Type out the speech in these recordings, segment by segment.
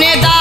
जो अपने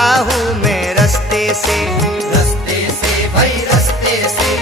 रहा हूँ मैं रस्ते से। रस्ते से भाई रस्ते से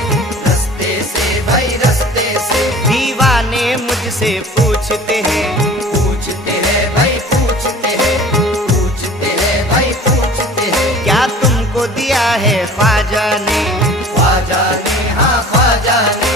रस्ते से भाई रस्ते से। दीवाने मुझसे पूछते हैं। पूछते हैं भाई पूछते हैं पूछते हैं भाई पूछते हैं। क्या तुमको दिया है ख्वाजा ने? ख्वाजा ने हाँ ख्वाजा ने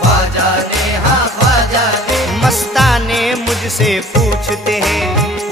ख्वाजा ने हाँ ख्वाजा ने। मस्ता ने मुझसे पूछते हैं।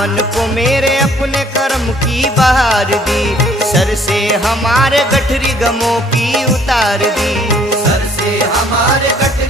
मन को मेरे अपने कर्म की बहार दी। सर से हमारे गठरी गमों की उतार दी। सर से हमारे गठरी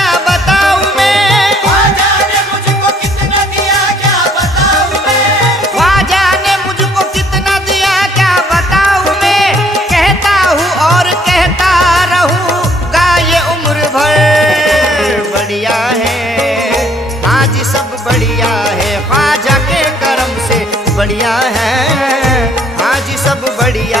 बढ़िया है। हाँ जी सब बढ़िया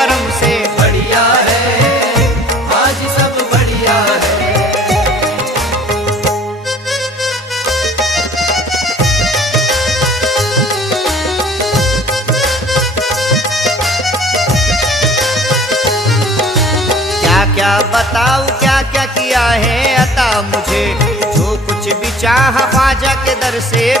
ser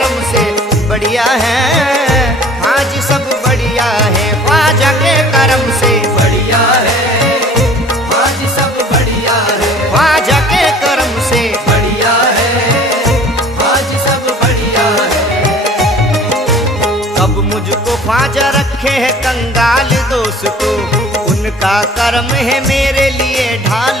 उसको। उनका कर्म है मेरे लिए ढाल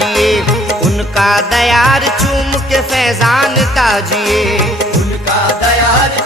ताजिए उनका दयार चूम के फैजान ताजिए। उनका दयार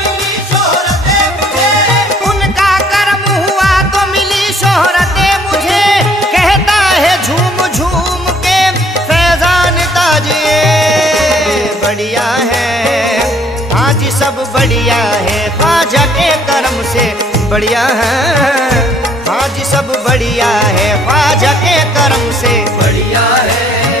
बढ़िया है। हाज सब बढ़िया है। ख्वाजा के करम से। बढ़िया है।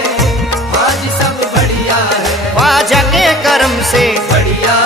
हाज सब बढ़िया है। ख्वाजा के करम से। बढ़िया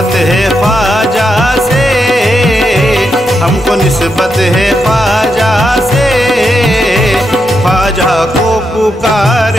निस्बत है ख्वाजा से। हमको निस्बत है ख्वाजा से। ख्वाजा को पुकार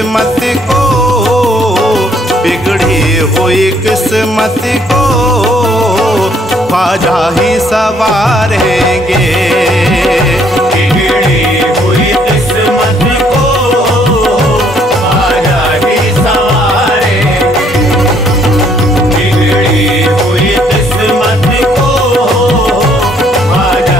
किस्मत को बिगड़ी हुई किस्मत को ख्वाजा ही सवारेंगे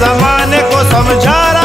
जमाने को समझा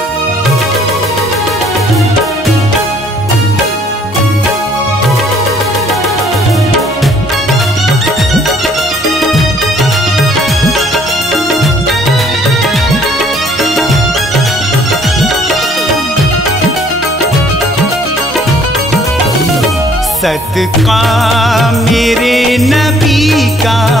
का मेरे नबी का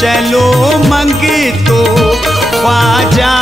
चलो मंगे तो ख्वाजा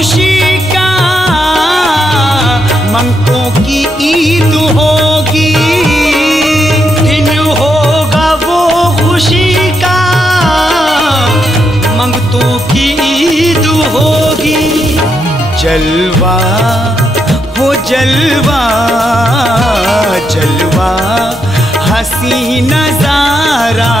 हसी नज़ारा।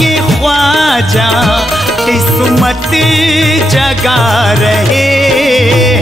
के ख्वाजा किस्मत जगा रहे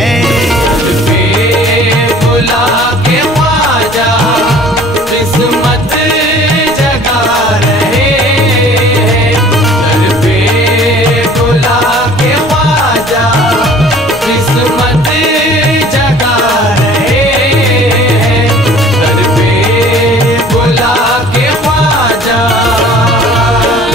हैं।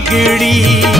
बिगड़ी।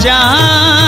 ख्वाजा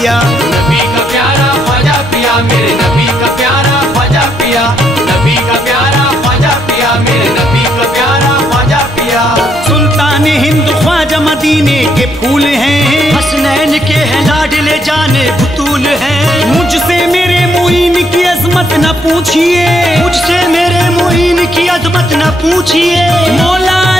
पिया। नबी का प्यारा ख्वाजा पिया मेरे नबी का प्यारा ख्वाजा पिया। नबी का प्यारा ख्वाजा पिया मेरे नबी का प्यारा ख्वाजा पिया। सुल्तान हिंद ख्वाजा मदीने के फूल हैं। हसनैन के हैं लाडले जाने बुतूल हैं। मुझसे मेरे मुइन की अजमत न पूछिए। मुझसे मेरे मोइन की अजमत न पूछिए। मौला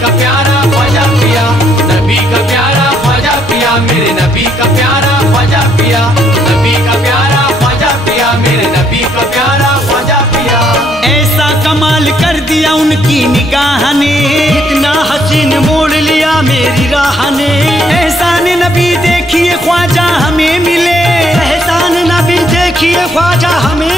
का प्यारा ख्वाजा पिया, नबी का प्यारा ख्वाजा पिया, मेरे नबी का प्यारा ख्वाजा पिया, नबी का प्यारा ख्वाजा पिया, मेरे नबी का प्यारा ख्वाजा पिया। ऐसा कमाल कर दिया उनकी निगाह ने, इतना हसीन मोड़ लिया मेरी राह ने। एहसान नबी देखिए ख्वाजा हमें मिले, एहसान नबी देखिए ख्वाजा हमें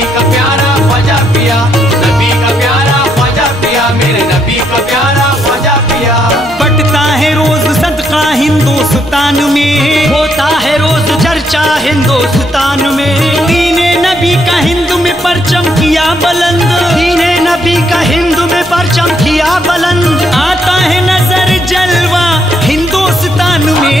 हिंदुस्तान में। होता है रोज चर्चा हिंदुस्तान में। दीने नबी का हिंदू में परचम किया बुलंद। दीने नबी का हिंदू में परचम किया बुलंद। आता है नज़र जलवा हिंदुस्तान में।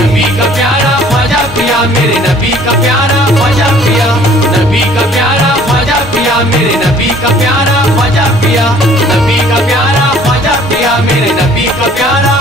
नबी का प्यारा ख्वाजा पिया मेरे नबी का प्यारा ख्वाजा पिया। नबी का प्यारा ख्वाजा पिया मेरे नबी का प्यारा ख्वाजा पिया। नबी का प्यारा ख्वाजा पिया मेरे नबी का प्यारा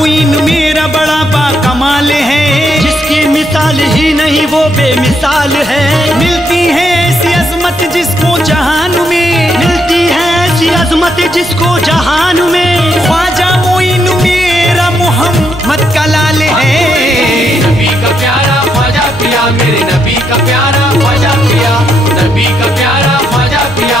मोइन मेरा बड़ा बा कमाल है। जिसकी मिसाल ही नहीं, वो बेमिसाल है। मिलती है ऐसी अजमत जिसको जहान में। मिलती है ऐसी अजमत जिसको जहान में। ख्वाजा मोइन, मेरा मोहम्मद का लाल है। नबी का प्यारा, ख्वाजा पिया मेरे नबी का प्यारा, ख्वाजा पिया। नबी का प्यारा, ख्वाजा पिया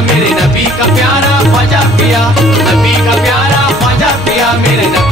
मेरे नबी का प्यारा, ख्वाजा पिया। नबी का प्यारा, ख्वाजा पिया मेरे नबी